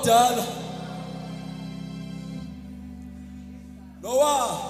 wakudala lowa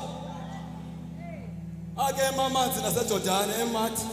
ake emamanzi nasejordani emathi.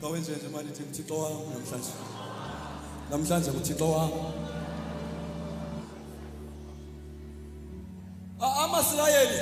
Kawenje nje manje ithi uthixo wami namhlanje. Namhlanje uthixo wami. Amasirayeli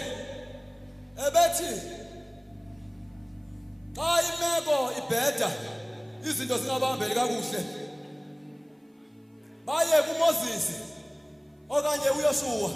ebethi xa imeko ibheda izinto zingabambeli kakuhle. Baye kuMoses okanye uYoshua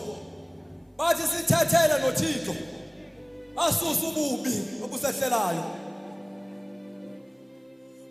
bathi sithethele noThixo asuse ububi obusehlelayo.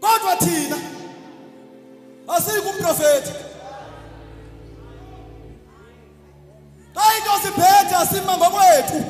Kodwa thina asikuyi kumprofeti xa into sibhetha sima ngokwethu.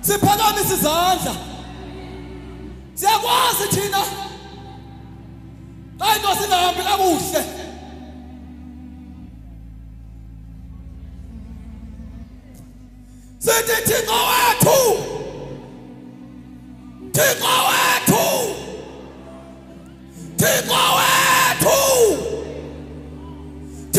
Siphakamisa izandla siyakwazi thina. Xa into singahambi kakuhle. Sithi thixo wethu! Thixo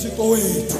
thixo wethu.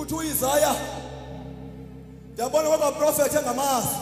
Uthi uIsaya ndiyabona kwaba prophet engamazi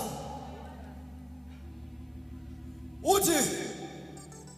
uthi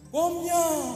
ngomnyaka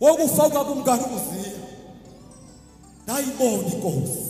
wokufa kwakumkani uziya ndayibona inkosi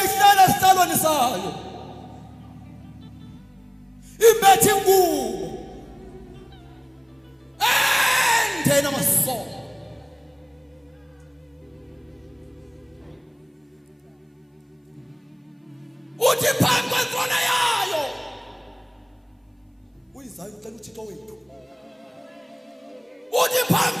One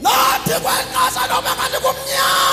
나한테 왜 나사 넘어가려고 없냐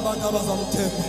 abantu abazamthemba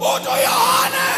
uthi uyohane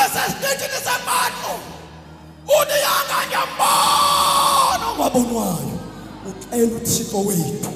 esesitethini sembatho uthi yanganyambona ongabonwayo ucela uthixo wethu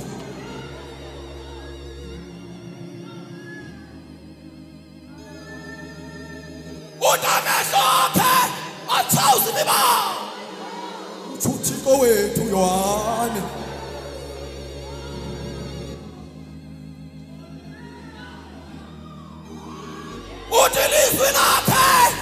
uthi ilizwi lakhe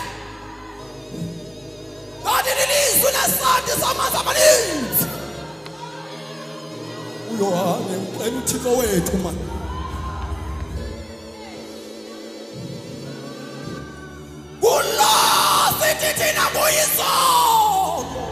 ngathi lilizwi nesandi samanzi amaninzi. Uyohane ucela uthixo wethu mani kulo sithi thina kuyisono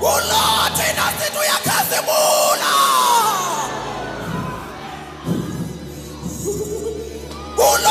kulo thina sithi uyakhazimula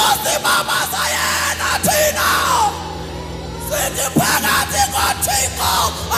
kulo sibabasa yena thina sithi phakathi kothixo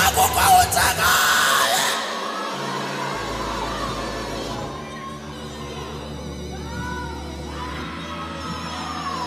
akukho uthengale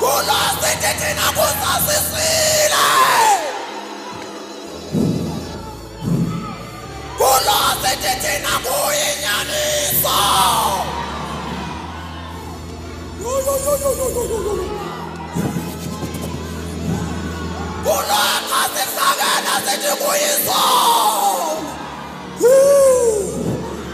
kulo sithi thina kusasisile. Kulo sithi thina kuyinyaniso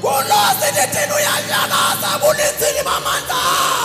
Kulo sinetenu ya nyana sabuni sini mamanda.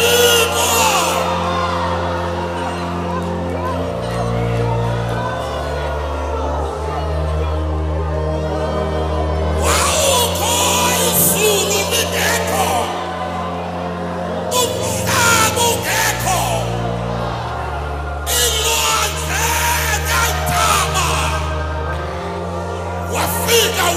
Jesus.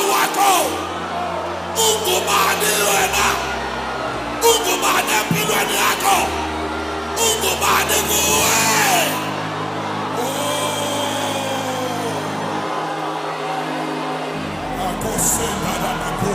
Ngomlomo wakho. Ungubani wena? Ungubani empilweni yakho? Ungubani kuwe? Akosenda la mako.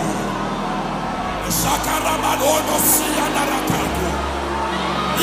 Shakarabalono siyana rakako.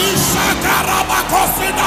Ishakarabakosina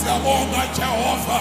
Siyabonga Jehova.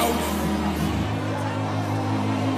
Awu.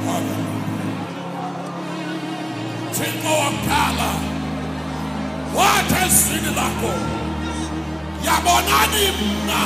Hallelujah. Thixo wakhala. Wathi ezwini lakho. Yabonani mna.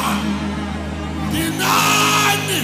Ndinani.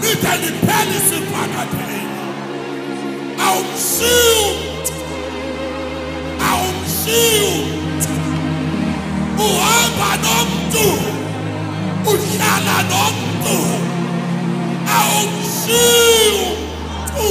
Lide liphele isiphakatheni. Awumshiyi. Awumshiyi. Uhamba nomntu. Uhlala nomntu. Awumshiyi umntu.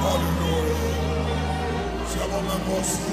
Hallelujah. Siyabonga Nkosi.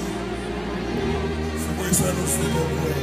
Sibuyisela usuku kuwe.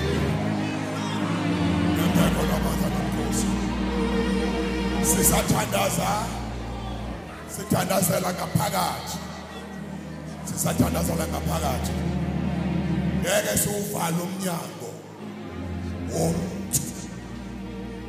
Ngembeko labantu Nkosi. Sisathandaza. Sithandazela ngaphakathi. Sisathandazela ngaphakathi. Ngeke siwuvale umnyango womuntu.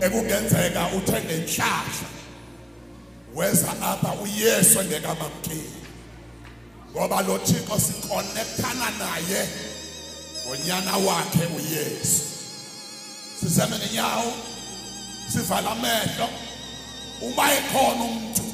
Ekungenzeka uthenge inhlahla. Weza apha uYesu engekamamkeli. Ngoba lo Thixo siconnectana naye ngonyana wakhe uYesu. Siseme ngenyawo sivala amehlo uma ekhona umuntu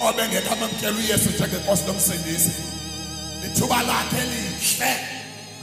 obengekamamkela uYesu njengenkosi lomsindisi lithuba lakhe lihle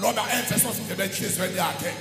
loba enze sosidebe enhlizweni yakhe.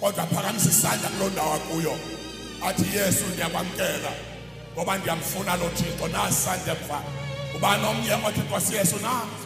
Kodwa phakamisa isandla kuloo ndawo akuyo. Athi yesu ndiyakwamkela ngoba ndiyamfuna lo thixo nasisandla emva? Uba nomnye othi nkosi yesu nazi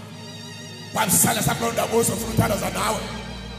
phambisisandla sakho kuloo ndawo kuzo ufuna uthandaza nawe.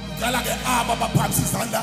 Ngicela ke aba baphakamisa isandla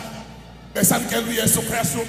besamkela uyesu kristu.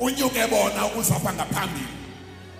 Unyuke bona ukuze apha ngaphambili.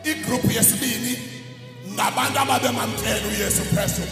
Igruphu yesibini ngabantu ababemamkela uyesu kristu.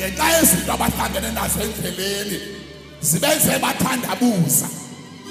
Ngenxa yezinto abahlangene nazo endleleni zibenze bathandabuza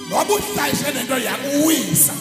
noba uhlayishe nento yakuwisa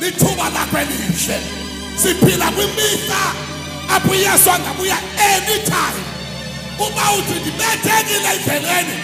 lithuba lakho elihle. Siphila kwimihla apho uyesu angabuya anytime. Uba uthi ndibethekile endleleni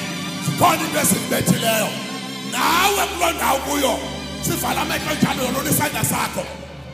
zikhona into ezilibethileyo nawe kuloo ndawo kuyo sivala amehlo njalo yolona isandla sakho.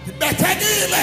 Ndibethekile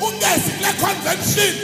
ungezi kule convention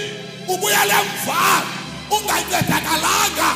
ubuyele mva ungancedakalanga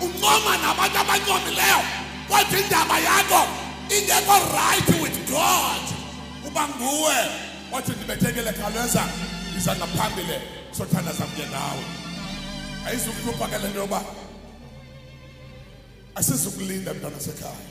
uncoma nabantu abancomileyo kodwa indaba yakho ingekho right with god. Uba nguwe. Othi ndibethekile khalweza ndiza ngaphambile sothandaza kunye nawe. Ayizukuhlupha ke le nto yoba asizukulinda mntwana sekhaya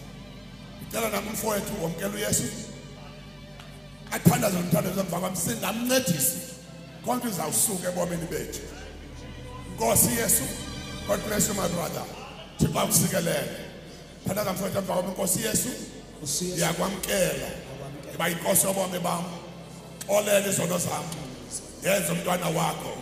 ndicela nami umfowethu wamkela uyesu. Athandaze nomthandazo emva kwam singamncedisi. Konke izawusuka ebomini bethu Nkosi Yesu. God bless you my brother. Thixo akusikelele. Thatha mfowethu kwakho Nkosi Yesu. Nkosi Yesu. Yakwamkela. Iba inkosi yobomi bam. Xolele izono zami. Yenza umntwana wakho.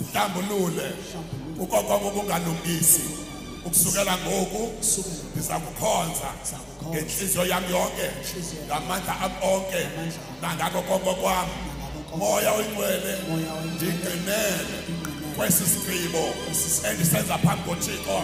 Mhlambulule. Ukoko ngokungalungisi. Ukusukela ngoku siza kukhonza ngenhliziyo yami yonke ngamandla ami onke nangakho konke kwami moya oyingcwele ndingqinele kwesi sigqibo endisenza phambi kothixo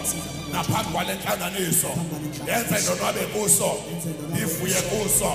naphambi kwale ntlanganiso ndenze ndonwabe kuso ndivuye kuso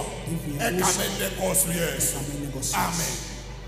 egameni lenkosi uyesu amen.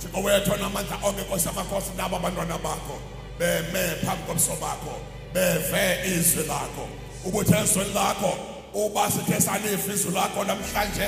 Thixo wethu namandla onke nkosi amakhosi nabo abantwana bakho. Beme phambi komso bakho. Beve izwi lakho. Ubuthe ezweni lakho uba sithe salifa izwi lakho namhlanje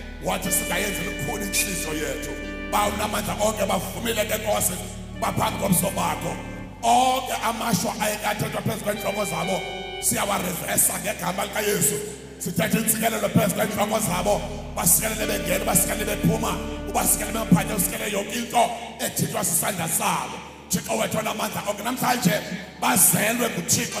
wathi singayenzi likhulu inhliziyo yethu. Bawunamandla onke bavumile ke nkosi baphambi komso bakho onke amashwa ayekathethwa phezu kwentloko zabo siyawarevesa ngegama likayesu sithetha intsikelelo phezu kwentloko zabo basikelele bengena basikelele bephuma ubasikelele bemphathe usikelele yonke into ethithwa sisandla sabo thixo wethu onamandla onke namhlanje bazelwe nguthixo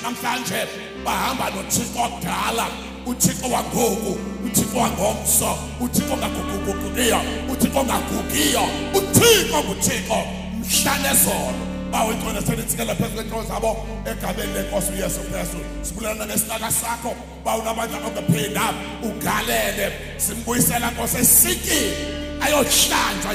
namhlanje bahamba nothixo kudala uthixo wangoku uthixo wangomso uthixo ongagugugugiyo uthixo ongagugiyo uthixo nguthixo mhla nezolo bawuyingcwele selitsikela phezu kwentloko zabo egameni lenkosi uyesu kristu. Sibulelana ngesinaka sakho bawunamandla onke phinda ugalele simbuyisela nkosi esityini ayohlanjwa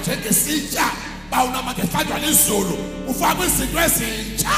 njengesitya bawunamandla ehlanjwa lizulu ufakwe izinto ezintsha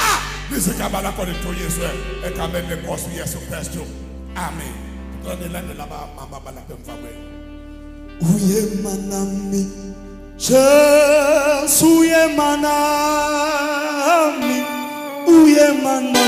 lizigama lakho lithoyiswe egameni lenkosi uyesu kristu. Amen. Ndilandela abamama balapha emva kwenu uye manami Jesu uye manami uye manami.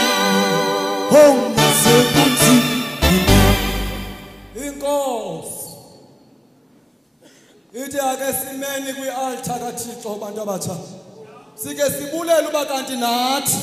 Ongasekunzini inkosi ithi ake simeni kwi-altar kathixo bantu abatsha. Sike sibulele uba kanti nathi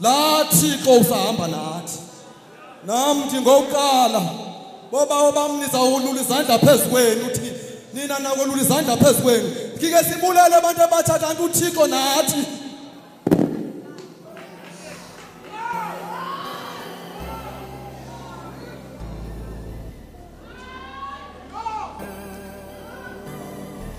laa thixo usahamba nathi. Nam ndingokuqala boba obam nizawulula izandla phezu kwenu uthi nina nakolula izandla phezu kwenu. Kike sibulele abantu abatsha kanti uthixo nathi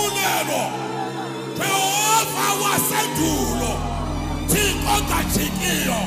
izwi lombulelo jehova wasendulo. Thixo ongajikiyo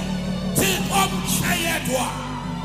thixo mhle yedwa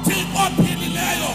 thixo ophilileyo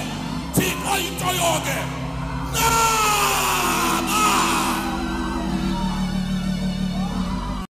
thixo into yonke. Na